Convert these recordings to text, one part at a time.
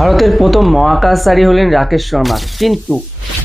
ভারতের প্রথম মহাকাশচারী হলেন রাকেশ শর্মা। কিন্তু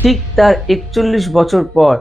ঠিক তার একচল্লিশ বছর পর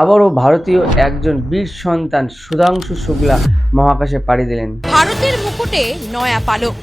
আবারও ভারতীয় একজন বীর সন্তান সুধাংশু শুক্লা মহাকাশে পাড়ি দিলেন। ভারতের মুকুটে নয়া পালক।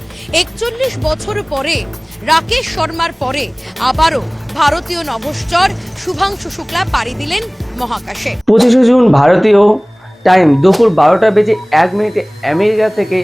একচল্লিশ বছর পরে রাকেশ শর্মার পরে আবারও ভারতীয় নভশ্চর শুভাংশু শুক্লা পাড়ি দিলেন মহাকাশে। পঁচিশে জুন ভারতীয় টাইম দুপুর বারোটা বেজে এক মিনিটে আমেরিকা থেকে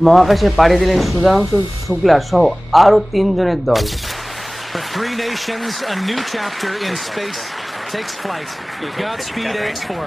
মহাকাশে পাড়ি দিলেন সুধাংশু শুক্লা সহ আরও তিনজনের দল For three nations, a new chapter in space takes flight. Godspeed X4.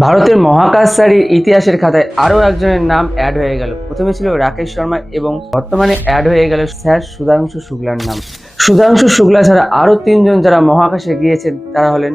ভারতের মহাকাশচারীর ইতিহাসের খাতায় আরও একজনের নাম অ্যাড হয়ে গেল প্রথমে ছিল রাকেশ শর্মা এবং বর্তমানে অ্যাড হয়ে গেল স্যার সুধাংশু শুক্লার নাম সুধাংশু শুক্লা ছাড়া আরও তিনজন যারা মহাকাশে গিয়েছেন তারা হলেন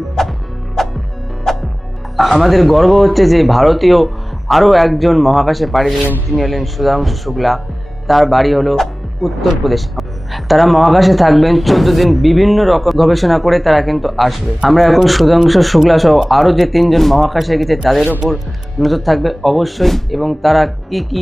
আমাদের গর্ব হচ্ছে যে ভারতীয় আরও একজন মহাকাশে পাড়ি দিলেন, তিনি হলেন সুধাংশু শুক্লা। তার বাড়ি হলো উত্তরপ্রদেশ। তারা মহাকাশে থাকবেন, চোদ্দ দিন বিভিন্ন রকম গবেষণা করে তারা কিন্তু আসবে। আমরা এখন সুধাংশু শুক্লা সহ আরও যে তিনজন মহাকাশে গেছে তাদের ওপর নজর থাকবে অবশ্যই, এবং তারা কি কি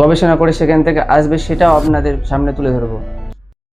গবেষণা করে সেখান থেকে আসবে সেটাও আপনাদের সামনে তুলে ধরবো।